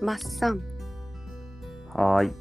マッサンはーい。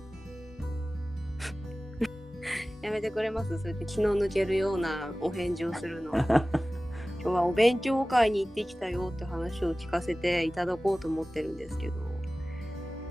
やめてくれます？それで気の抜けるようなお返事をするの 今日はお勉強会に行ってきたよって話を聞かせていただこうと思ってるんですけど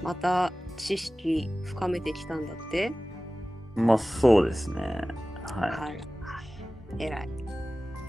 また知識深めてきたんだって？まあそうですね。ははい偉い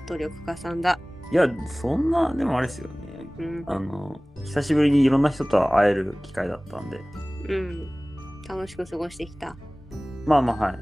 努力家さんだい。いや、そんな、でもあれですよね。うん、あの、久しぶりにいろんな人と会える機会だったんで。うん、楽しく過ごしてきた。まあまあはい。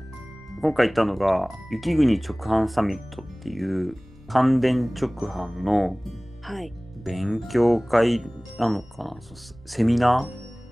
今回行ったのが、雪国直販サミットっていう、関電直販のはい。勉強会なのかな？そうセミナ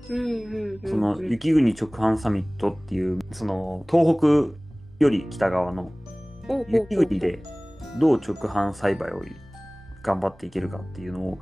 ー？その雪国直販サミットっていう、その東北より北側の雪国でどう直販栽培を頑張っていけるかっていうのを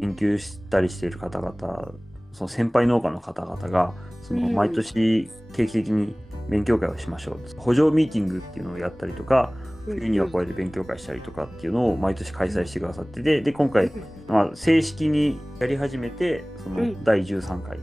研究したりしている方々その先輩農家の方々がそのうん。毎年定期的に勉強会をしましょう。補助ミーティングっていうのをやったりとか冬にはこうやって勉強会したりとかっていうのを毎年開催してくださっててで今回、まあ、正式にやり始めてそのうん。第13回。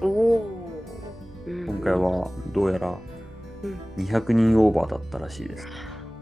おおー、今回はどうやらうん。200人オーバーだったらしいです。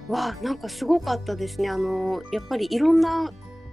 わあなんかすごかったですね。あのやっぱりいろんな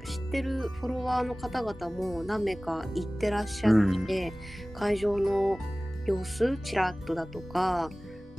知ってるフォロワーの方々も何名か行ってらっしゃって、会場の様子ちらっとだとか、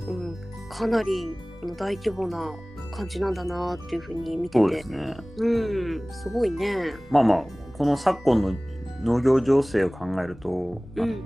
うん、かなりあの大規模な感じなんだなっていうふうに見てそうでてすね。うんすごいね。まあまあこの昨今の農業情勢を考えると、あのうん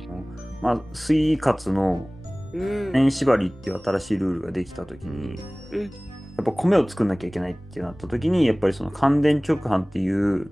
まあ、水活のうん。年縛りっていう新しいルールができた時に、うんやっぱ米を作んなきゃいけないってなった時にやっぱりその関電直販っていう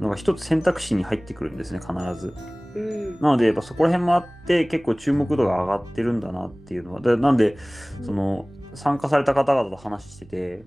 のが一つ選択肢に入ってくるんですね必ず。うんなのでやっぱそこら辺もあって結構注目度が上がってるんだなっていうのはでなんでその参加された方々と話してて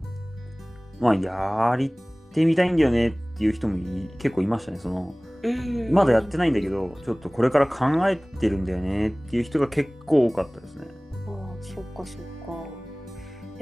まあやりてみたいんだよねっていう人もい結構いましたねそのうんまだやってないんだけどちょっとこれから考えてるんだよねっていう人が結構多かったですね。ああそっかそっか。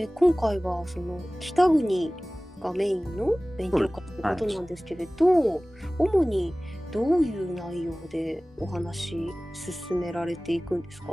え今回はその北国がメインの勉強会ってことなんですけれど、主にどういう内容でお話進められていくんですか？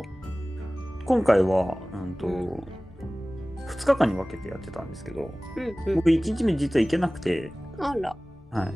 今回は、うんとうん2日間に分けてやってたんですけどうんうん。僕1日目実は行けなくて、あら。は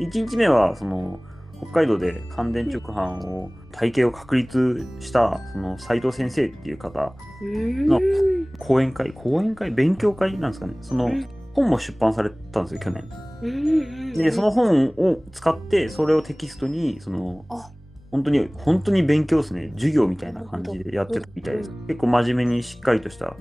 い、1日目はその北海道で関電直販を体系を確立したその斉藤先生っていう方のん。講演会講演会？勉強会なんですかね？そのうん。本も出版されたんですよ去年。でその本を使ってそれをテキストにそのあ。本当に本当に勉強ですね。授業みたいな感じでやってたみたいです。結構真面目にしっかりとした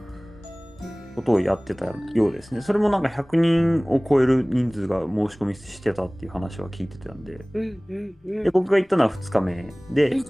ことをやってたようですねそれもなんか100人を超える人数が申し込みしてたっていう話は聞いてたんでうんうんうん。で僕が行ったのは2日目で、うん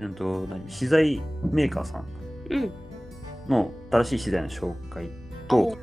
うんと何？資材メーカーさんうん。の新しい資材の紹介と。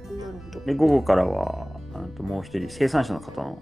で午後からはうんともう一人生産者の方の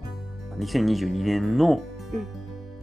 2022年のうん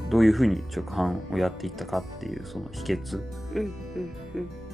どういうふうに直販をやっていったかっていうその秘訣。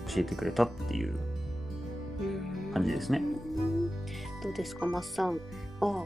教えてくれたっていううん感じですね。どうですか、マッさん。ああ、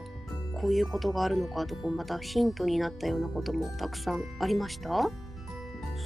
こういうことがあるのかとか、またヒントになったようなこともたくさんありました？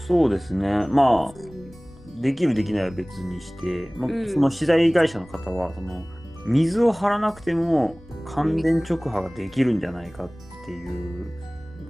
そうですねまうんあできるできないは別にして、まあうんその資材会社の方はその水を張らなくても関電直波ができるんじゃないかっていう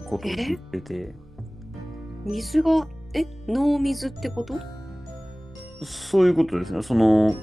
ことを言ってて水が、え、脳水ってこと？そういうことですねその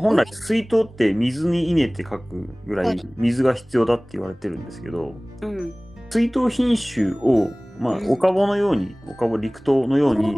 本来水筒って水に稲って書くぐらはいい水が必要だって言われてるんですけどうん。水筒品種を、まあ、うんおかぼのようにおかぼ陸筒のように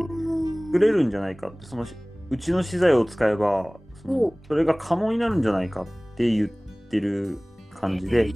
作れる。るんじゃないかってそのうちの資材を使えばそおのそれが可能になるんじゃないかって言ってる感じで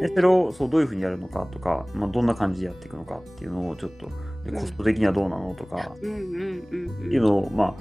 でそれをそうどういうふうにやるのかとか、まあ、どんな感じでやっていくのかっていうのをちょっとコスト的にはどうなのとか。っていうのを、まあ、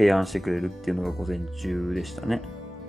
提案してくれるっていうのが午前中でしたね。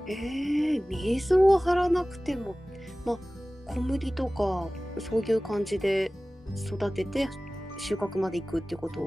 えー、水を張らなくても、まあ、小麦とかそういう感じで育てて収穫までいくってこと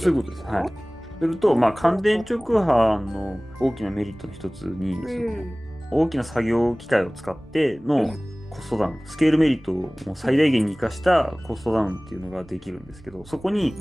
そういうことです。はい。すると、まあ、乾電直販の大きなメリットの一つに、うん大きな作業機械を使っての、コストダウンスケールメリットを最大限に生かしたコストダウンっていうのができるんですけどそこに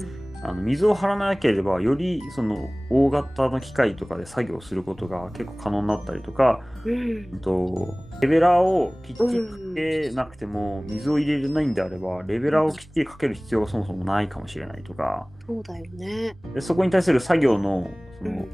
あの水を張らなければよりその大型の機械とかで作業することが結構可能になったりとか、うん。うんとレベラーをきっちりかけなくても水を入れないんであればレベラーをきっちりかける必要がそもそもないかもしれないとか。そうだよね。でそこに対する作業のそのうん。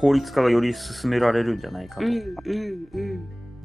効率化がより進められるんじゃないかとうんか、うん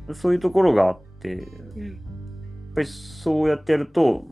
うん。そういうところがあってやっうん。ぱりそうやってやると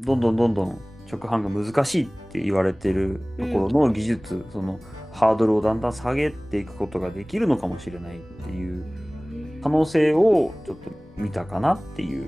どんどんどんどん直販が難しいって言われてるところの技術、そのハードルをだんだん下げていくことができるのかもしれないっていう可能性をちょっと見たかなっていう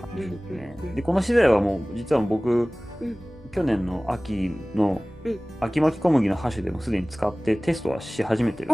感じですね。でこの資材はもう実は僕、うん。去年の秋のうん。秋巻き小麦のハッシュでもすでに使ってテストはし始めてる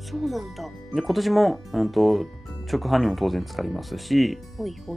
そうなんだ。で今年も、うん、と直販にも当然使いますし。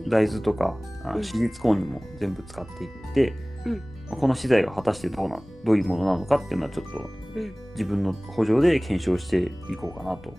大豆とか私立コーンにも全部使っていって、うんこの資材が果たしてどうなどういうものなのかっていうのはちょっとうん自分の補助で検証していこうかなと。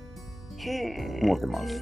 思ってます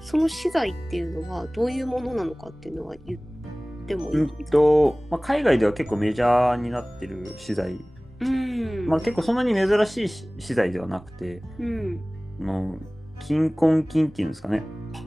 その資材っていうのはどういうものなのかっていうのは言ってもいい、うんとまあ、海外では結構メジャーになってる資材、うん。まあ、結構そんなに珍しいし資材ではなくてうん。あの金根菌っていうんですかね。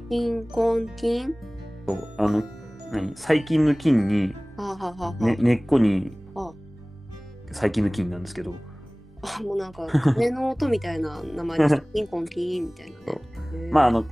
貧困菌そう。あの何？細菌の菌に、はあ、はね、根っこにあ。細菌の菌なんですけど。あ、もうなんか鐘の音みたいな名前です。貧困菌みたいなね。まああの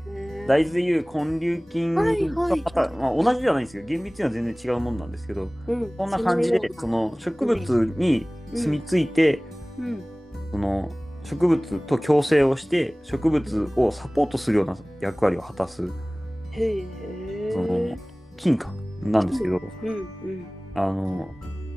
大豆でいう根粒菌とはいはい。まあ、同じではないんですけど厳密には全然違うもんなんですけどうん。こんな感じでその植物に住み着いて、うん。その植物と共生をして植物をサポートするような役割を果たす。その菌かなんですけど、うんうん。あの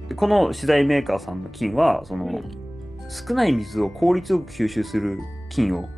でこの資材メーカーさんの菌はその、うん少ない水を効率よく吸収する菌を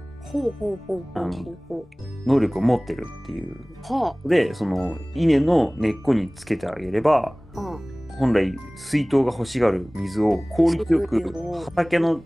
能力を持ってるっていうう。はでその稲の根っこにつけてあげればあ。あ本来水筒が欲しがる水を効率よく畑の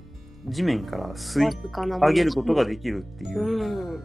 地面から吸い上げることができるっていううん。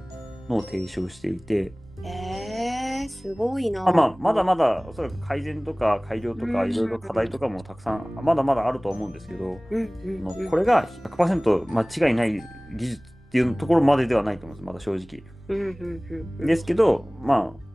のを提唱していて、えー、すごいな。まあまあ、まだまだおそらく改善とか改良とかうんいろいろ課題とかもたくさんまだまだあると思うんですけど、うんうんこれが100%間違いない技術っていうところまでではないと思うんですまだ正直。うんうんですけどまあ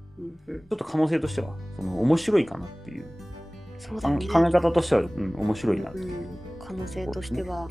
ちょっと可能性としてはその面白いかなっていうね。考え方としては、うん、面白いな、うん、可能性としては。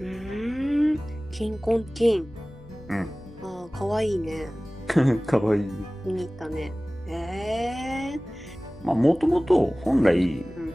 うーん、金婚金。うん、ああ、かわいいね。かわいい。気に入ったね。えー、まあもともと本来うん、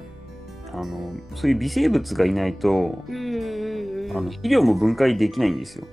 あのそういう微生物がいないとうんうんうん。あの肥料も分解できないんですよ。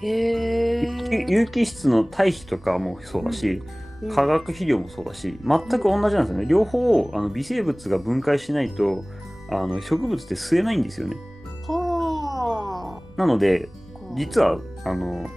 へえ。有機質の堆肥とかもそうだし、うん化学肥料もそうだし全く同じなんですよね。両方あの微生物が分解しないとあの植物って吸えないんですよね。はなのであ。実はあの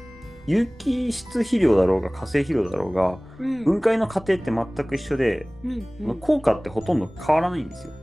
有機質肥料だろうが化成肥料だろうがうん、分解の過程って全く一緒で、うんうん、効果ってほとんど変わらないんですよ。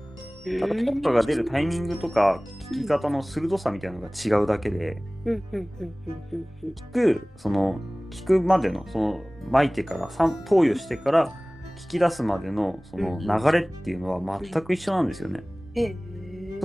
ただ効果が出るタイミング。グとか効き方の鋭さみたいなのが違うだけでうんうんうんうんうんうん。効くその効くまでのその撒いてから投与してから効き出すまでのその流れっていうのは全く一緒なんですよね。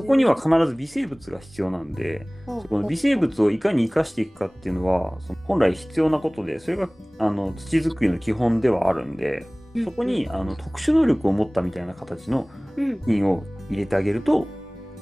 そこには必ず微生物が必要なんではあ、そこの微生物をいかに生かしていくかっていうのはその本来必要なことでそれがあの土作りの基本ではあるんでそこに、あの特殊能力を持ったみたいな形のうん、菌を入れてあげると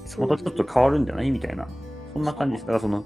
そうまたちょっと変わるんじゃないみたいなそんな感じですだからその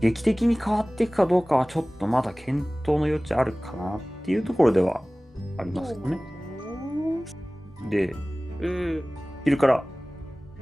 劇的に変わっていくかどうかはちょっとまだ検討の余地あるかなっていうところではありますよね。でうん。昼から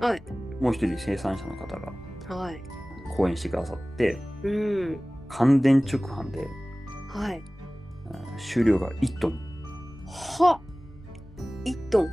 はい。もう一人生産者の方がはい。講演してくださってうん。乾電直販ではい。うん収量が1トンは一トン。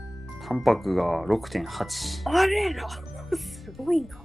タンパクが6.8あれら。すごいな。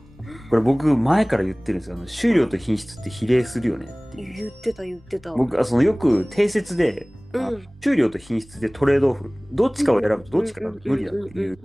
これ僕前から言ってるんですよ収量と品質って比例するよねって言ってた言ってた。僕はそのよく定説で、あうん収量と品質でトレードオフどっちかを選ぶとどっちかが無理だっていう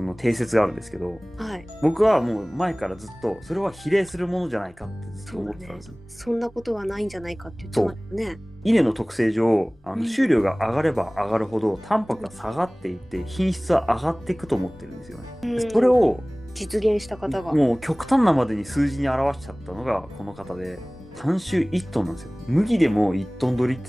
の定説があるんですけどはい。僕はもう前からずっとそれは比例するものじゃないかってずっと思ってたんですよ。そんなことはないんじゃないかって言ってましたね。稲の特性上あうんの収量が上がれば上がるほどタンパクが下がっていって品質は上がっていくと思ってるんですよね。うんそれを実現した方が。もう極端なまでに数字に表しちゃったのがこの方で単種1トンなんですよ麦でも1トン取りって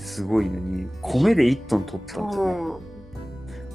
すごいのに米で1トン取ったんですよ、ね、うん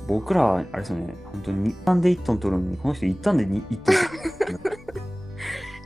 僕らあれですよね本当に1単で1トン取るのにこの人1単で1トン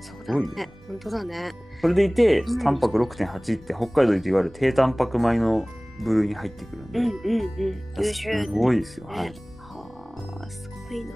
すごいね。本当だね。それでいてうんタンパク6.8って北海道でいわゆる低タンパク米の部類に入ってくるんで、うんうんうん。優秀。すごいですよ、ねはい、はあ、すごいな。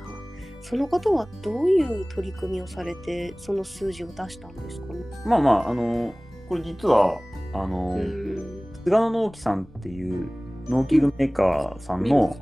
その方はどういう取り組みをされて、その数字を出したんですかね？まあまああのこれ実はあの、うん。菅野農機さんっていう農機具メーカーさんの、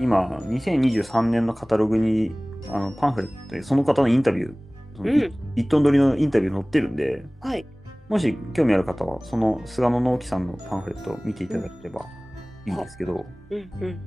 今2023年のカタログにあのパンフレットでその方のインタビューそのうん。1トン取りのインタビュー載ってるんではい。もし興味ある方はその菅野農機さんのパンフレットを見ていただければいいんですけど。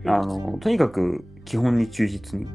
あのとにかく基本に忠実に、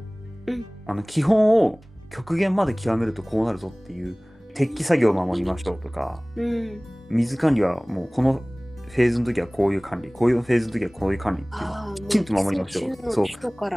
うんあの基本を極限まで極めるとこうなるぞっていう鉄器作業を守りましょうとかうん。水管理はもうこのフェーズの時はこういう管理こういうフェーズの時はこういう管理っていうきちんと守りましょうそう。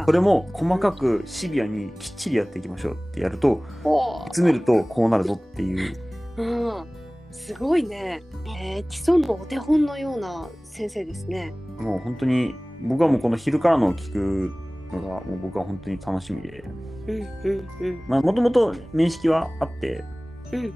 それも細かくシビアにきっちりやっていきましょうってやるとおー詰めるとこうなるぞっていううん。すごいね。えー、基礎のお手本のような先生ですね。もう本当に僕はもうこの昼からのを聞くのがもう僕は本当に楽しみでうんうんうん。まあもともと面識はあって、うん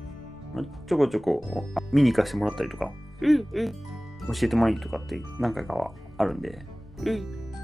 まあちょこちょこ見に行かせてもらったりとかうんうん教えてもらいとかって何回かはあるんでうん。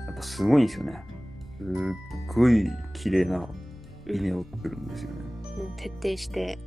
やっぱすごいんですよねすっごい綺麗な稲を作るんですよね、もう徹底して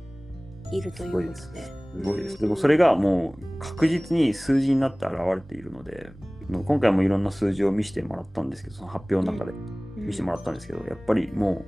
いるということすごいで。すごいです。でもそれがもう確実に数字になって現れているので、今回もいろんな数字を見せてもらったんですけど、その発表の中で見せてもらったんですけど、やっぱりも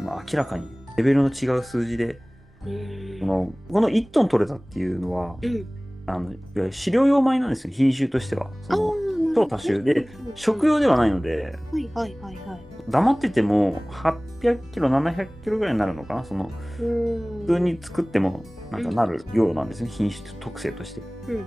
う、まあ、明らかにレベルの違う数字で、うんこのこの1トン取れたっていうのは、うん。あのいわゆる飼料用米なんですよ、品種としては。その超多種。で食用ではないので、はいはいはいはい。黙ってても800キロ、700キロぐらいになるのかな、そのうん普通に作ってもなんかなるようなんですね、品種特性として。うんうん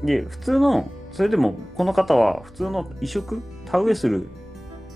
うん。で普通のそれでもこの方は普通の移植田植えする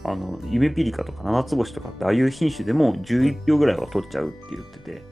あの夢ピリカとか七つ星とかってああいう品種でも11票ぐらいは取っちゃうって言ってて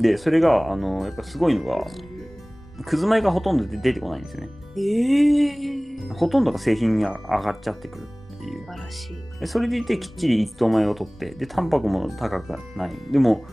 でそれがあのやっぱすごいのがうんくず米がほとんどで出てこないんですよね。ええほとんどが製品が上がっちゃってくるっていう。素晴らしい。でそれでいてきっちり一等米を取ってでタンパクも高くない。でも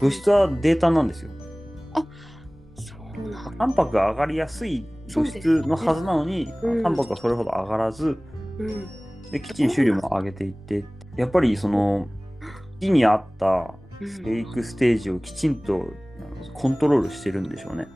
物質はデータなんですよ。そうなんタンパクが上がりやすい物質のはずなのに、うん。タンパクはそれほど上がらずうん。できっちり収量も上げていってやっぱりその木に合った生育ステージをきちんとコントロールしてるんでしょうね。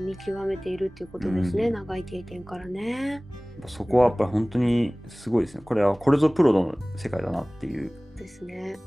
見極めているっていうことですね、うん長い定点からね。そこはやっぱり本当にすごいですね。これはこれぞプロの世界だなっていう。ですね。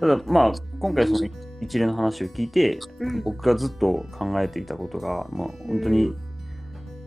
ただまあ今回その一連の話を聞いてうん僕がずっと考えていたことが、まあ、本当に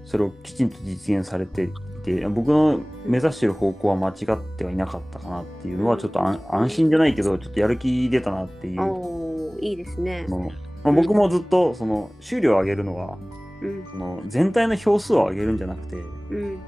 それをきちんと実現されていて僕の目指している方向は間違ってはいなかったかなっていうのはちょっと安安心じゃないけどちょっとやる気出たなっていう。いいですね。まあ、僕もずっとその収量を上げるのはうん。その全体の票数を上げるんじゃなくてうん。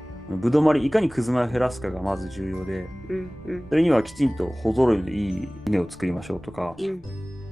ぶどまりいかにくず米を減らすかがまず重要でうんうん。それにはきちんと保揃いのいい稲を作りましょうとかうん。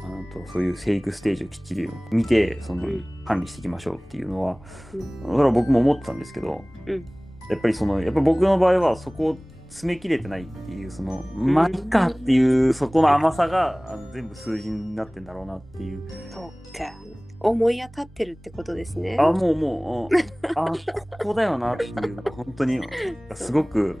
あとそういう生育ステージをきっちり見てそのうん。管理していきましょうっていうのはうん。それは僕も思ってたんですけどうんやっぱりそのやっぱ僕の場合はそこを詰め切れてないっていうそのまあいっかっていうそこの甘さがあの全部数字になってんだろうなっていう。そうか。思い当たってるってことですね。あもうもうああここだよなっていうのが本当に すごく刺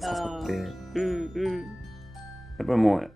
さって。やうんうん。っぱりもう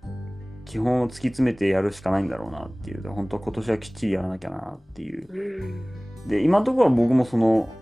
基本を突き詰めてやるしかないんだろうなっていう。本当今年はきっちりやらなきゃなっていう。うん。で今のところは僕もそのうん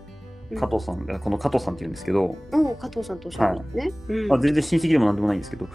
加藤さん、この加藤さんっていうんですけど、お加藤さんとおっしゃるんですね。うん。まあ、全然親戚でもなんでもないんですけど、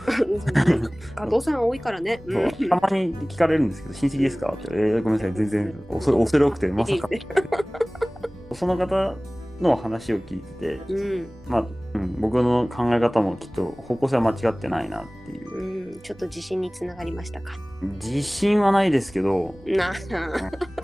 加藤さん多いからね。う。ん。たまに聞かれるんですけど親戚ですか？って、えーごめんなさい。全然恐れ恐れ多くてまさかその方の話を聞いてて、うん。まあ、うん、僕の考え方もきっと方向性は間違ってないなっていううんちょっと自信につながりましたか？自信はないですけど。なあ。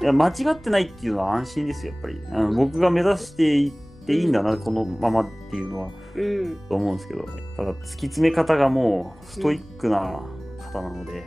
いや間違ってないっていうのは安心ですよやっぱり。あの僕が目指していっていいんだな、このままっていうのは。うん。と思うんですけど。ただ突き詰め方がもうストイックな方なので、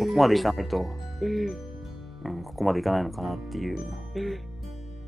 ここまでいかないと、うん。うん、ここまでいかないのかなっていう。うん。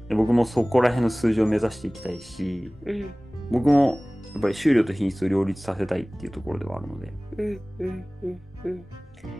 で僕もそこら辺の数字を目指していきたいしうん。僕もやっぱり収量と品質を両立させたいっていうところではあるのでうんうんうんうん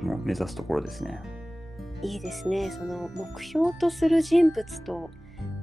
もう目指すところですね。いいですねその目標とする人物と、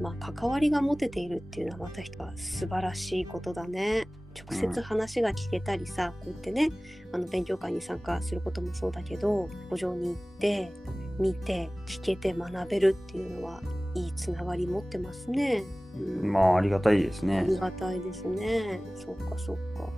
まあ、関わりが持てているっていうのはまた一つ素晴らしいことだね直接話が聞けたりさ、こうやってねあの勉強会に参加することもそうだけど路上に行って見て聞けて学べるっていうのはいいつながり持ってますね。うんまあありがたいですあね。りがたいですね。そっかそっか。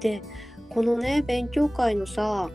でこのね勉強会のさ、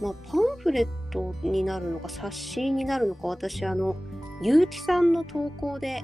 まあ、パンフレットになるのか冊子になるのか私あのゆうきさんの投稿で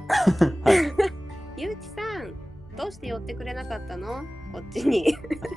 はい「ゆうきさんどうして寄ってくれなかったの？こっちに」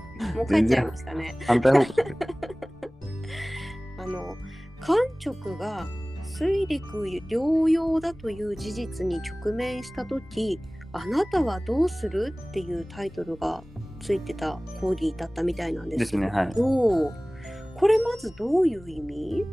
もう帰っちゃいましたね。反対方向で あの官直が水陸両用だという事実に直面した時あなたはどうするっていうタイトルがついてた講義だったみたいなんですけどねはい。これまずどういう意味？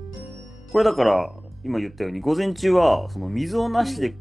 これだから今言ったように午前中はその水をなしで、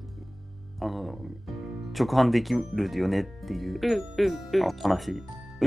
あの直販できるよねっていううんうんうん。あ話、い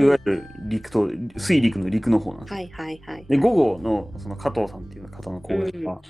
わゆる陸と水陸の陸の方なんですよ。はいはいはいで午後のその加藤さんっていう方の講演は、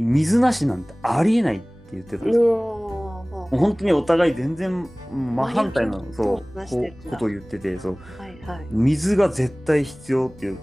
水なしなんてありえないって言ってたんですよ。のもう本当にお互い全然真反対のそうこことを言っててそう。はいはい。水が絶対必要っていう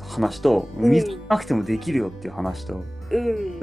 話と、うん。水なくてもできるよっていう話と、う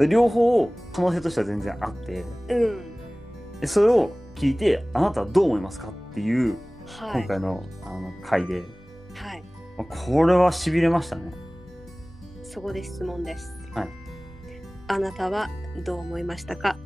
ん。両方可能性としては全然あってうん。でそれを聞いてあなたはどう思いますかっていうはい。今回の,、あの回で、はい。まあこれはしびれましたね。そこで質問です。はいあなたはどう思いましたか？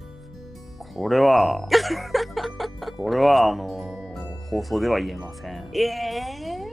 これは これはあの放送では言えません。ええ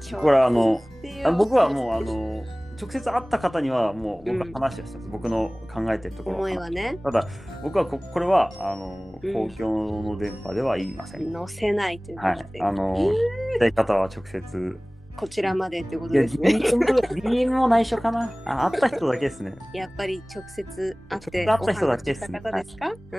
ー、これはあのあ僕はもうあうの直接会った方にはもう僕は話してしたんです、僕の考えてるところ思いはね。ただ僕はここれはあのうん。公共の電波では言いません。載せないというこはい。あの聞きたい方は直接こちらまでということですね。DM, も内緒かな。あ会った人だけですね。やっぱり直接会って会った人だけですね。ですか、うー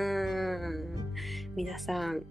ん。皆さん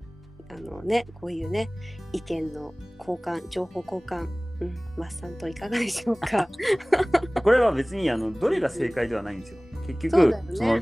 あのねこういうね意見の交換情報交換うんマッさんといかがでしょうか？これは別にあのどれが正解ではないんですよ。結局ね。その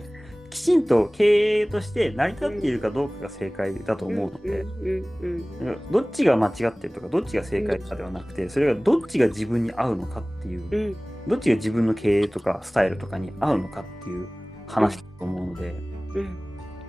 きちんと経営として成り立っているかどうかが正解だと思うので、うんうんうんどっちが間違ってるとかどっちが正解かではなくてそれがどっちが自分に合うのかっていう、どっちが自分の経営とかスタイルとかに合うのかっていう話だと思うので、うん。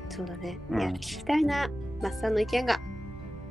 そうだね、うん。いや聞きたいな。マッさんの意見が。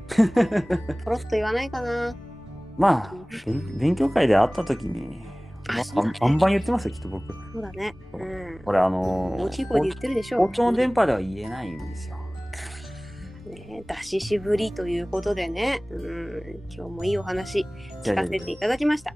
ポロッと言わないかな。まあ勉勉強会で会った時に、まあ、バンバンバン言ってますよきっと僕。そうだね。うん。これあの大きい声で言ってるでしょ公共の電波では言えないんですよ。ね、出ししぶりということでね、うん、今日もいいお話聞かせていただきました。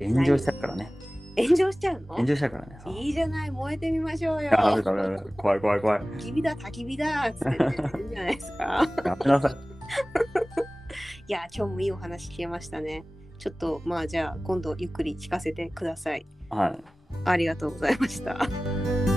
炎上しちゃうからね。炎上しちゃうの？炎上しちゃうからねいいじゃない、燃えてみましょうよ。やべダメダメ怖い怖い怖い。焚き火だ、焚き火だっつって、ね、いいんじゃないですか。やめなさい。いや、今日もいいお話聞けましたね。ちょっと、まあじゃあ、今度ゆっくり聞かせてください。はいありがとうございました。